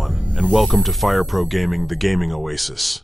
everyone, and welcome to FirePro Gaming, the gaming oasis.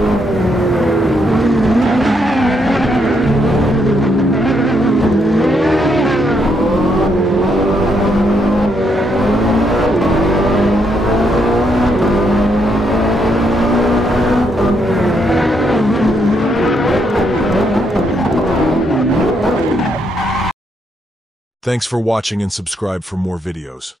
Thanks for watching and subscribe for more videos.